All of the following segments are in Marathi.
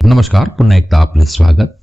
नमस्कार पुन्हा एकदा आपले स्वागत.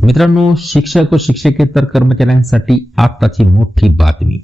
मित्रांनो शिक्षक व शिक्षकेतर कर्मचाऱ्यांसाठी आताची मोठी बातमी.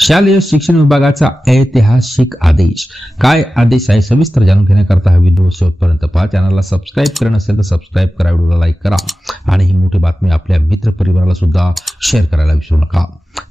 शालेय शिक्षण विभागाचा ऐतिहासिक आदेश. काय आदेश आहे सविस्तर जाणून घेण्याकरता हा व्हिडिओ शेवटपर्यंत पहा. चॅनलला सबस्क्राईब करणं असेल तर सबस्क्राईब करा व्हिडिओला लाईक करा आणि ही मोठी बातमी आपल्या मित्र परिवाराला सुद्धा शेअर करायला विसरू नका.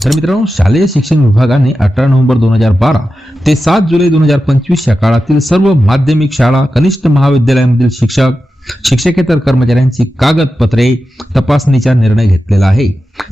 तर मित्रांनो शालेय शिक्षण विभागाने अठरा नोव्हेंबर दोन हजार बारा ते सात जुलै दोन हजार पंचवीस या काळातील सर्व माध्यमिक शाळा कनिष्ठ महाविद्यालयामधील शिक्षक शिक्षकेतर कर्मचाऱ्यांची कागदपत्रे तपासणीचा निर्णय घेतलेला आहे.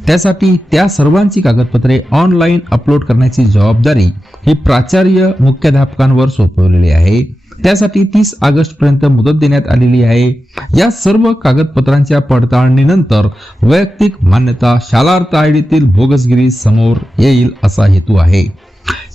त्यासाठी त्या सर्वांची कागदपत्रे ऑनलाईन अपलोड करण्याची जबाबदारी ही प्राचार्य मुख्याध्यापकांवर सोपवलेली आहे. त्यासाठी तीस ऑगस्ट पर्यंत मुदत देण्यात आलेली आहे. या सर्व कागदपत्रांच्या पडताळणीनंतर वैयक्तिक मान्यता शालार्थ आयडीतील बोगसगिरी समोर येईल असा हेतू आहे.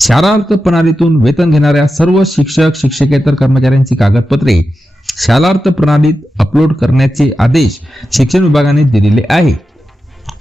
शालार्थ प्रणालीतून वेतन घेणाऱ्या सर्व शिक्षक शिक्षकेतर कर्मचाऱ्यांची कागदपत्रे शालार्थ प्रणालीत अपलोड करण्याचे आदेश शिक्षण विभागाने दिलेले आहे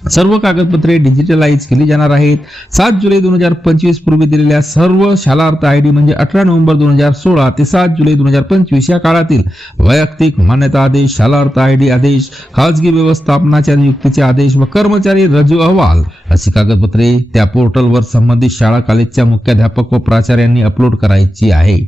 सर्व कागदपत्रे डिजिटलाइज केली जाणार आहेत. सात जुलै दोन हजार पंचवीस पूर्वी दिलेल्या सर्व शालार्थ आय डी म्हणजे अठरा नोव्हेंबर दोन हजार सोळा ते सात जुलै दोन हजार पंचवीस या काळातील वैयक्तिक मान्यता आदेश शालार्थ आय डी आदेश खाजगी व्यवस्थापनाच्या नियुक्तीचे आदेश व कर्मचारी रजू अहवाल अशी कागदपत्रे त्या पोर्टलवर संबंधित शाळा कॉलेजच्या मुख्याध्यापक व प्राचार्यांनी अपलोड करायची आहे.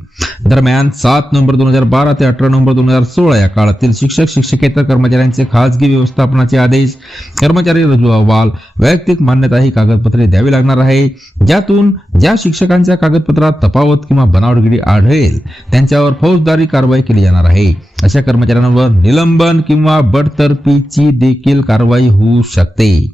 दरम्यान सात नोव्हेंबर दोन हजार बारा ते अठरा नोव्हेंबर दोन हजार सोळा या काळातील शिक्षक शिक्षकेतर कर्मचाऱ्यांचे खाजगी व्यवस्थापनाचे आदेश कर्मचारी रजू अहवाल वैयक्तिक मान्यता ही कागदपत्रे द्यावी लागणार आहे. ज्यातून ज्या शिक्षकांच्या कागदपत्रात तफावत किंवा बनावटगिरी आढळेल त्यांच्यावर फौजदारी कारवाई केली जाणार आहे. अशा कर्मचाऱ्यांवर निलंबन किंवा बडतर्फीची देखील कारवाई होऊ शकते.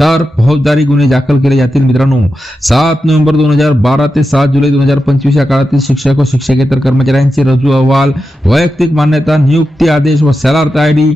तर फौजदारी गुन्हे दाखल केले जातील. मित्रांनो सात नोव्हेंबर दोन हजार बारा ते सात जुलै दोन हजार पंचवीस या काळातील शिक्षक व शिक्षकेतर कर्मचाऱ्यांचे रजू अहवाल वैयक्तिक मान्यता नियुक्ती आदेश व सलार्थ आय डी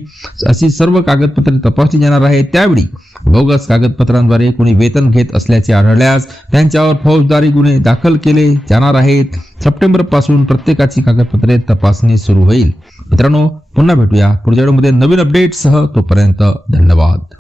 अशी सर्व कागदपत्रे तपासली जाणार आहेत. त्यावेळी बोगस कागदपत्रांद्वारे कोणी वेतन घेत असल्याचे आढळल्यास त्यांच्यावर फौजदारी गुन्हे दाखल केले जाणार आहेत. सप्टेंबरपासून प्रत्येकाची कागदपत्रे तपासणी सुरू होईल. मित्रांनो पुन्हा भेटूया पुढच्या व्हिडिओमध्ये. नवीन अपडेटसह तोपर्यंत धन्यवाद.